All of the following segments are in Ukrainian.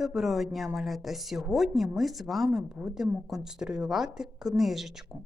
Доброго дня, малята! Сьогодні ми з вами будемо конструювати книжечку.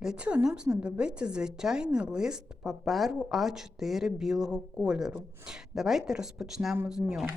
Для цього нам знадобиться звичайний лист паперу А4 білого кольору. Давайте розпочнемо з нього.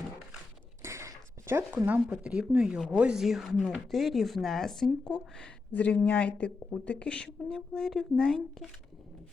Спочатку нам потрібно його зігнути рівнесенько. Зрівняйте кутики, щоб вони були рівненькі,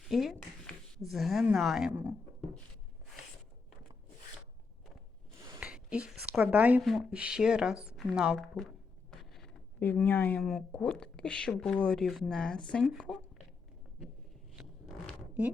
і згинаємо. І складаємо ще раз навпіл. Рівняємо кутики, щоб було рівнесенько. І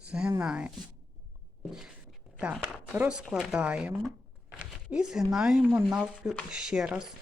згинаємо. Так, розкладаємо і згинаємо навпіл ще раз.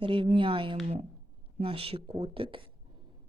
Рівняємо наші кутики,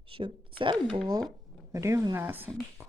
щоб це було рівнесенько.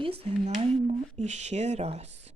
І згинаємо іще раз.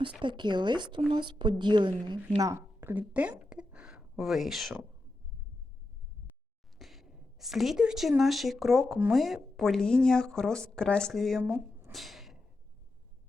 Ось такий лист у нас поділений на клітинки вийшов. Слідуючий наш крок ми по лініях розкреслюємо,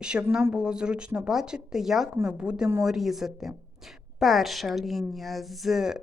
щоб нам було зручно бачити, як ми будемо різати. Перша лінія з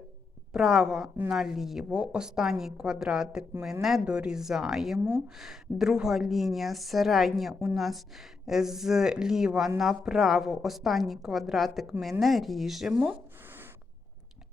права наліво, останній квадратик ми не дорізаємо. Друга лінія середня у нас з ліва направо, останній квадратик ми не ріжемо.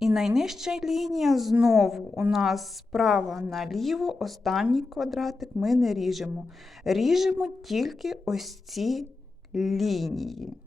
І найнижча лінія знову у нас справа наліво, останній квадратик ми не ріжемо. Ріжемо тільки ось ці лінії.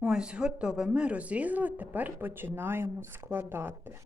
Ось, готове. Ми розрізали, тепер починаємо складати.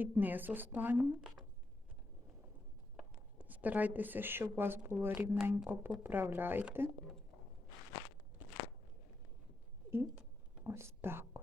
Під низ останню. Старайтеся, щоб у вас було рівненько, поправляйте. І ось так от.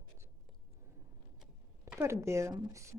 Тепер дивимося,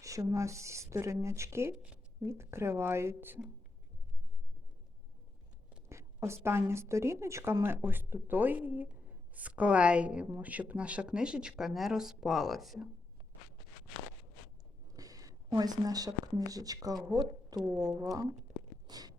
що в нас всі сторонячки відкриваються. Остання сторіночка ми ось тут її склеюємо, щоб наша книжечка не розпалася. Ось наша книжечка готова.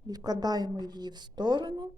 Відкладаємо її в сторону.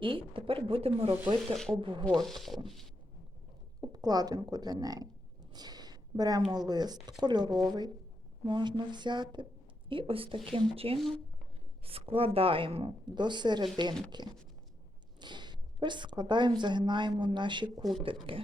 І тепер будемо робити обгортку, обкладинку для неї. Беремо лист кольоровий, можна взяти, і ось таким чином складаємо до серединки. Тепер складаємо, загинаємо наші кутики.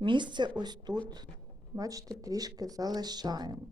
Місце ось тут бачите, трішки залишаємо.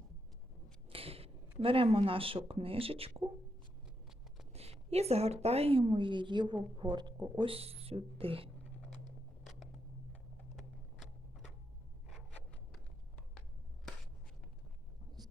Беремо нашу книжечку і загортаємо її в обгортку ось сюди.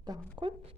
Так от.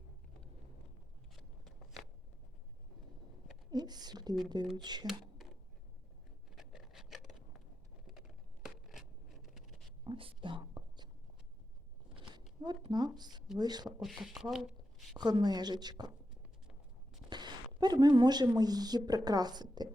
І слідуюче. Ось так. От у нас вийшла отака от книжечка. Тепер ми можемо її прикрасити.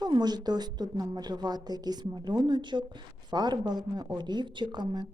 Ви можете ось тут намалювати якийсь малюночок фарбами, олівчиками,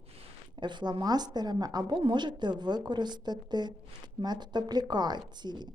фломастерами, або можете використати метод аплікації.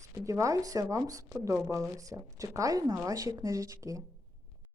Сподіваюся, вам сподобалося. Чекаю на ваші книжечки.